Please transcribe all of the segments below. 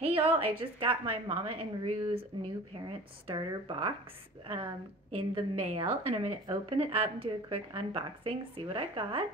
Hey y'all, I just got my Mama and Roo's new parent starter box um, in the mail and I'm going to open it up and do a quick unboxing, see what I got.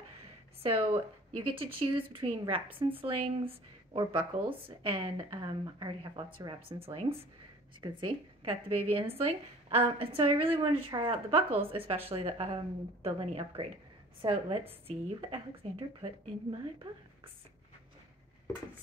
So you get to choose between wraps and slings or buckles and um, I already have lots of wraps and slings as you can see. Got the baby in a sling. Um, and so I really wanted to try out the buckles, especially the, um, the Lenny upgrade. So let's see what Alexander put in my box.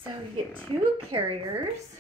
So you get two carriers.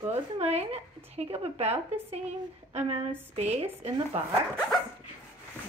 Both of mine take up about the same amount of space in the box.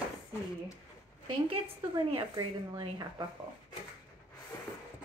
Let's see. I think it's the Lenny upgrade and the Lenny half buckle.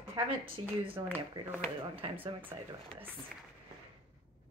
I haven't used the Lenny upgrade in a really long time, so I'm excited about this.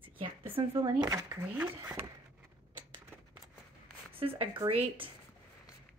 So yeah, this one's the Lenny upgrade. This is a great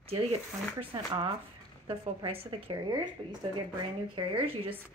deal. You get 20% off the full price of the carriers, but you still get brand new carriers. You just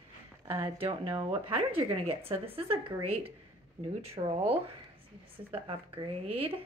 uh, don't know what patterns you're gonna get. So this is a great neutral. So this is the upgrade.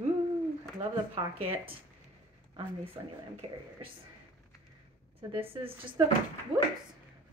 Ooh, love the pocket on these Lenny Lamb carriers. So this is just the, whoops,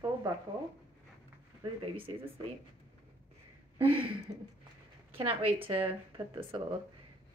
full buckle. Hopefully the baby stays asleep. Cannot wait to put this little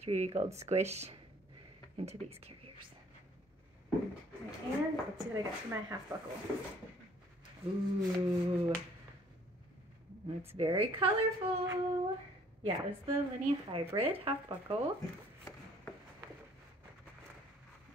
three-week-old squish into these carriers. What I got for my half buckle. Ooh, it's very colorful. Yeah, it's the Lenny Hybrid half buckle.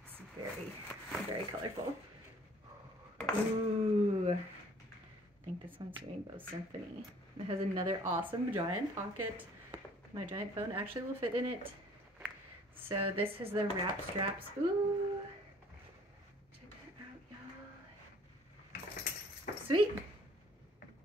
It's very, very colorful. Ooh, I think this one's Rainbow Symphony. It has another awesome giant pocket. My giant phone actually will fit in it. So this is the wrap straps. Ooh, Sweet.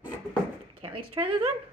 Can't wait to try this on.